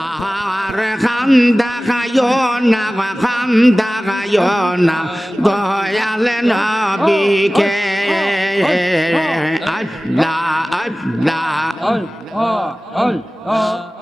আর খান্দা খায়ো না খান্দা খায়ো না দয়াল নবীকে আল্লাহ আল্লাহ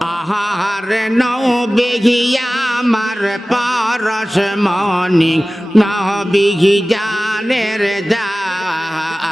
আহার নবিঘিয়া আমার পরশ মনি নবিঘি জানের যা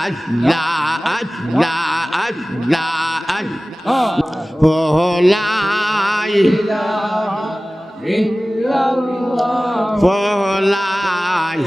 আল্লাহ আল্লাহ আল্লাহ আল্লাহ পলাই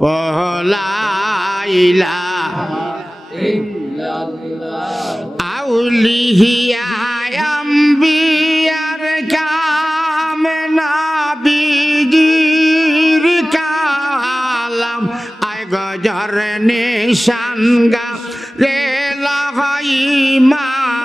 পলাইলা আউলিহিয়াম বিয়ার কাম না কালাম। আয় গজর নিশান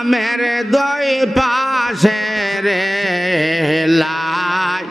মামের দই পাশে রে লাই।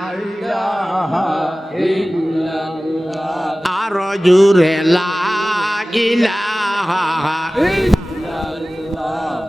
আরও জুড়ে লাগিলাহা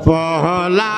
পহলা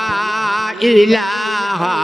ইলাহা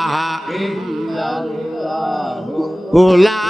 উলা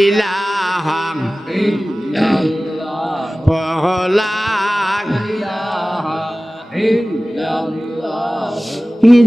ইলাহা পহলা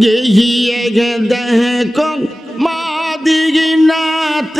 গিয়ে দেখো মাদিগিনাথ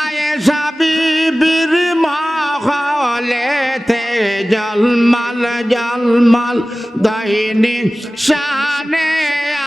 আয়েশা বিবির মহলেতে জলমাল জলমাল দৈনি শানে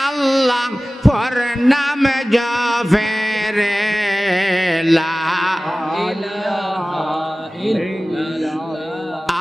আল্লাহ ফর নাম জফেরে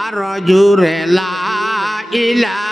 আরও জুড়ে লা ইলাহা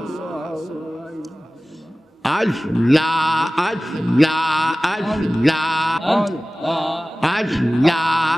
阿齐拉，阿齐拉，阿齐拉，阿齐拉，阿齐拉，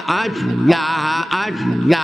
阿齐拉，阿齐拉，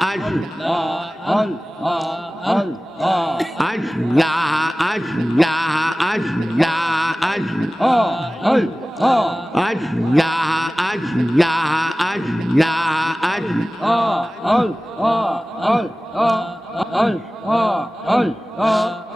阿齐拉。আল্লাহ আল্লাহ আল্লাহ আল্লাহ আল্লাহ আল্লাহ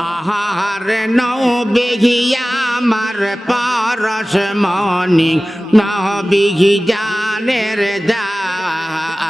আহার নবিঘিয়া আমার পরশ মনি নবিঘি জানের যা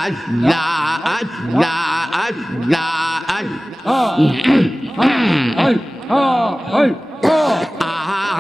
আল্লাহ আল্লাহ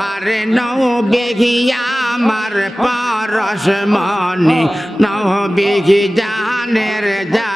আর নৌ বেগিয়া আমার পারস মনে? নৌ বেঘি জানের যা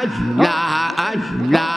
আল্লাহ আল্লাহ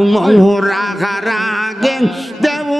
কাকা খারাগে দেউ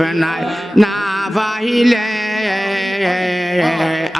আফনাই না পাইলে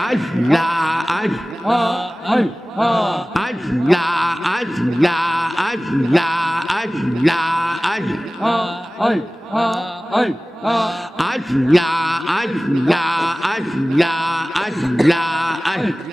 আল্লাহ আল্লাহ আল্লাহ আল্লাহ আল্লাহ আল্লাহ আল্লাহ আল্লাহ আল্লাহ আল্লাহ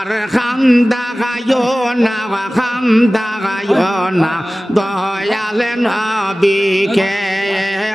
আহার খান্দা গায়ো না খান্দা গায়ো না দয়াল নবীকে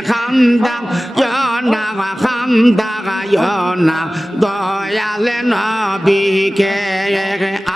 খান্দা না খান্দা গায়ো না দয়াল নবীকে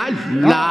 আল্লাহ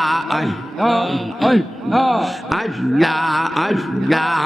আল্লাহ আল্লাহ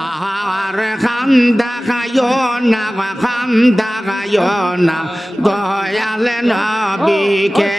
আহার খান্দা খায়ো না খান্দা খায়ো না দয়াল নবীকে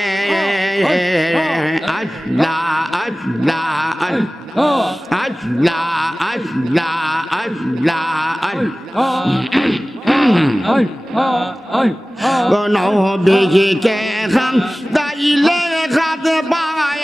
আল্লাহ আল্লাহ আল্লাহ আল্লাহ আল্লাহ নবীকে খাম দাইলে খাত পায়া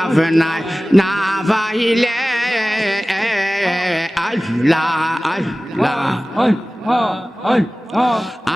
আপনায় না পাইলে আল্লাহ আল্লাহ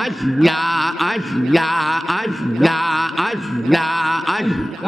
আল্লাহ আল্লাহ আল্লাহ আল্লাহ আল্লাহ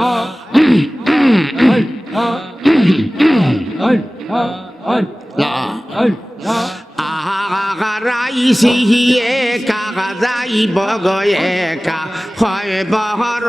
আগারাইছি হিয়ে কাগাজাই বগয়ে কা হয় বহর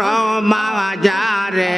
মাজারে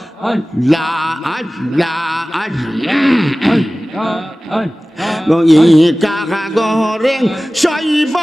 la la ইকা গরে শৈব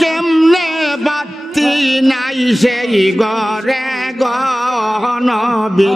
কেমনে বাতি নাই সেই গরে গনবি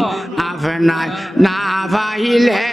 আপনার না পাইলে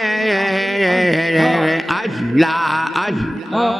আজলা আজলা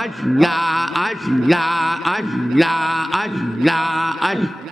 আজলা আজলা আজলা আজলা আজলা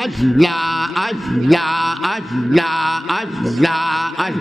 Allah, Allah, Allah, Allah, Allah,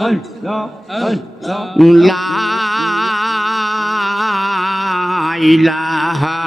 Allah, Allah, La ilaha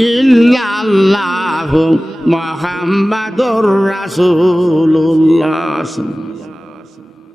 illallah Muhammadur Rasulullah.